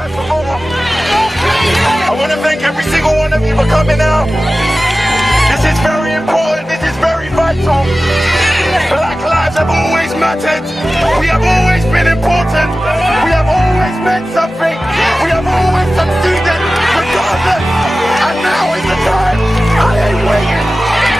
I want to thank every single one of you for coming out. This is very important. This is very vital. Black lives have always mattered. We have always been important. We have always meant something. We have always succeeded, regardless. And now is the time. I ain't waiting.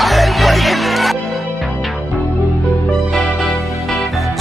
I ain't waiting.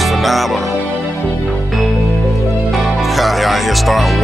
Phenomenal. Y'all here starting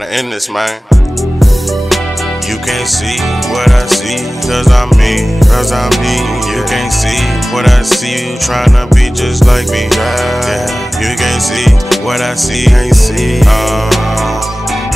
gotta end this, man. You can't see what I see, cause I'm me, cause I'm me. You can't see what I see, you tryna be just like me. Yeah, you can't see what I see, can't uh,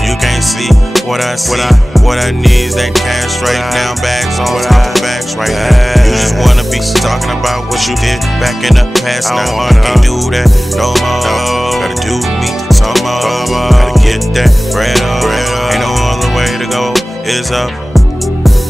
you can't see what I see. What I need is that cash right now, bags on top of bags right now. You just wanna be talking about what you did back in the past. Now I can't do that Is up.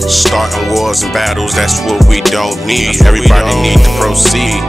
Starting wars and battles, that's what we don't need. Everybody need to proceed.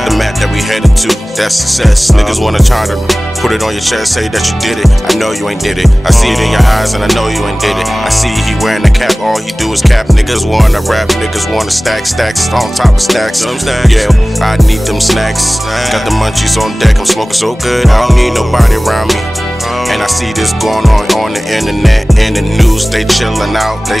The map that we headed to, that's success. Uh. Niggas wanna try to put it on your chest, say that you did it. I know you ain't did it. I see it in your uh. eyes and I know you ain't did it. I see he wearing a cap, all he do is cap. Niggas wanna rap, niggas wanna stack, stacks on top of stacks. Yeah, I need them snacks. Got the munchies on deck, I'm smoking so good. I don't need nobody around me. And I see this going on on the internet, in the news. They chilling out, they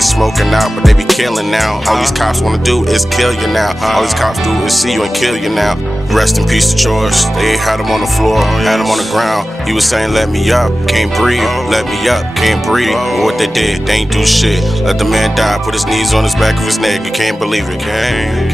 smoking out, but they be killing now. All these cops wanna do is kill you now. All these cops do is see you and kill you now. Rest in peace to George. They had him on the floor, had him on the ground. He was saying, Let me up, can't breathe. Let me up, can't breathe. But what they did, they ain't do shit. Let the man die, put his knees on his back of his neck. You can't believe it.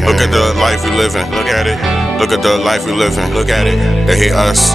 Look at the life we living. Look at it. Look at the life we living. Look at it. They hate us.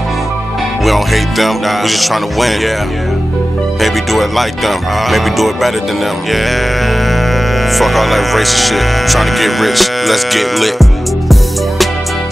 We don't hate them, we just trying to win. Yeah. Maybe do it like them, maybe do it better than them. Yeah. Fuck all that racist shit. Trying to get rich, let's get lit.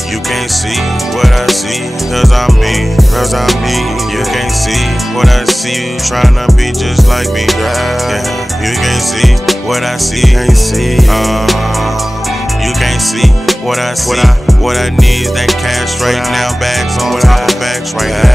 You can't see what I see, cause I'm me, cause I'm me. You can't see what I see, you tryna be just like me. Yeah. You can't see what I see, can't see. uh, you can't see what I see. What I need is that cash right now, bags on top of bags right now.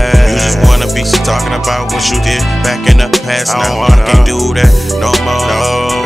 You just wanna be talking about what you did back in the past. Now I can't do that no more.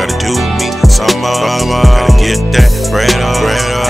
Gotta do me some more. Gotta get that bread up.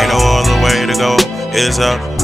Ain't no other way to go. Is up.